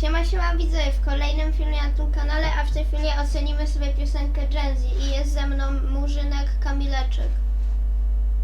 Siema, siema widzowie, w kolejnym filmie na tym kanale, a w tej chwili ocenimy sobie piosenkę Gen Z i jest ze mną Murzynek Kamileczek.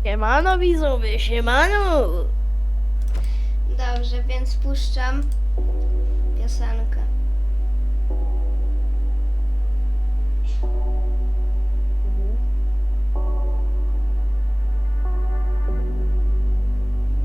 Siemano widzowie, siemano! Dobrze, więc puszczam piosenkę.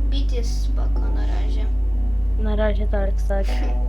Beat jest spoko na razie. Na razie tak, tak.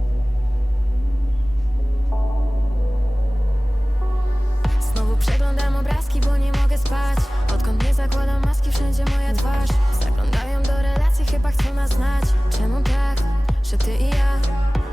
maski, wszędzie moja twarz Zaglądają do relacji, chyba chcą nas znać Czemu tak, że ty i ja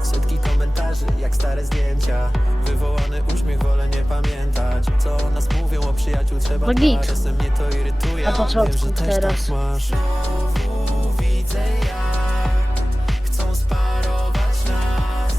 Setki komentarzy, jak stare zdjęcia Wywołany uśmiech, wolę nie pamiętać Co o nas mówią, o przyjaciół trzeba No git. dbać. Czasem mnie to irytuje Na początku Wiem, że też teraz. tak masz Znowu widzę jak Chcą sparować nas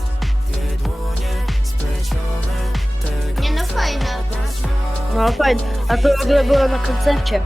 Dwie dłonie splecione Tego Nie no, fajne. No fajnie. A to w ogóle było na koncercie.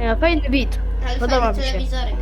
Ja, fajny beat. Ale Podoba fajny mi się. telewizorek.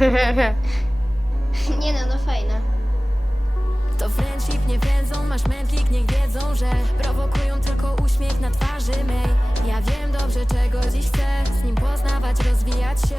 Nie no, no fajne. To friendship nie wiedzą, masz mętlik, niech wiedzą, że Prowokują tylko uśmiech na twarzy mej Ja wiem dobrze czego dziś chcę Z nim poznawać, rozwijać się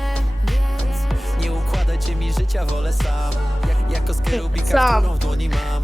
Więc Nie układajcie mi życia, wolę sam Jak, jako skerubika, Sam. którą w dłoni mam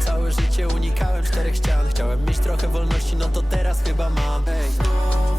Całe życie unikałem czterech ścian Chciałem mieć trochę wolności, no to teraz chyba mam Ej, znowu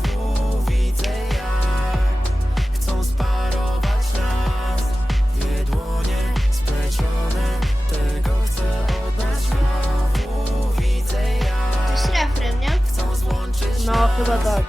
chyba tak.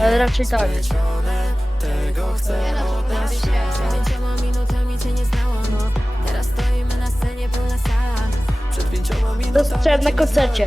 Ale raczej tak. Tego nie znałam Teraz na na koncercie.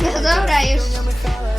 No dobra, już. Spełniamy halę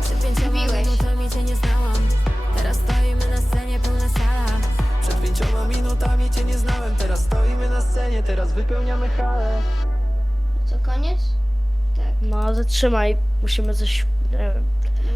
Przed pięcioma minutami cię nie znałam Teraz stoimy na scenie, Przed pięcioma minutami cię nie znałem Teraz stoimy na scenie, teraz wypełniamy halę Co, koniec? Tak. No zatrzymaj. Musimy coś. Nie wiem.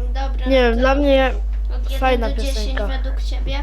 Dobra. Nie no wiem, to dla mnie od 1 fajna do 10 piosenka. według ciebie?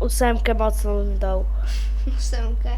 ósemkę mocno bym dał. Ósemkę.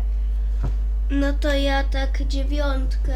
No to ja tak dziewiątkę.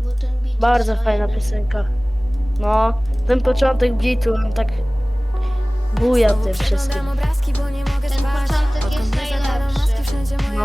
Bo ten beat Bardzo jest fajna fajny. piosenka. No, ten początek beatu on tak buja tym wszystkim. Przeglądam obrazki, bo nie mogę Ten spać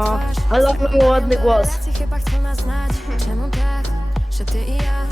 No, ale on ma ładny głos. Relacji chyba chcą nas znać Czemu tak, że ty i ja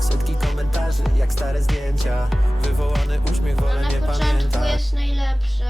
Setki komentarzy, jak stare zdjęcia Wywołany uśmiech, No wolę na nie początku pamiętać jest najlepsze.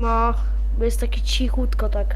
No, bo jest takie cichutko tak.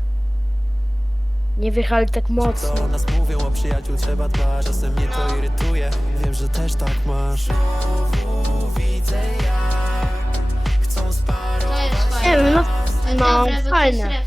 Nie wjechali tak Co mocno. o nas mówią, o przyjaciół trzeba dbać Czasem mnie to irytuje, wiem, że też tak masz Znowu widzę jak Chcą sparować To jest fajne. Nie wiem, no, no Dobra, bo to jest fajne. refren,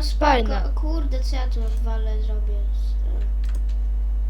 no. Spoko. Fajne. Kurde, co ja tu odwalę zrobię?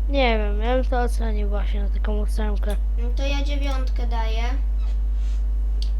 Nie wiem, ja bym to ocenił właśnie na taką ósemkę. No to ja dziewiątkę daję.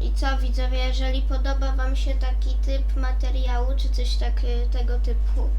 I co widzowie, jeżeli podoba wam się taki typ materiału, czy coś tak y, tego typu,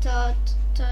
to, to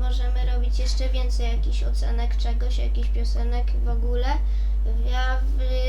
możemy robić jeszcze więcej jakichś ocenek czegoś, jakichś piosenek w ogóle. Ja,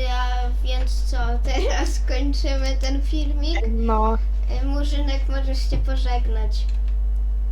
ja, więc co, teraz kończymy ten filmik. No, Murzynek, możesz się pożegnać.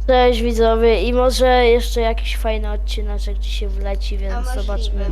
cześć widzowie i może jeszcze jakiś fajny odcineczek dzisiaj wleci, A więc możliwe. zobaczmy.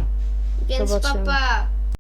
Więc Zobaczymy. papa. Pa.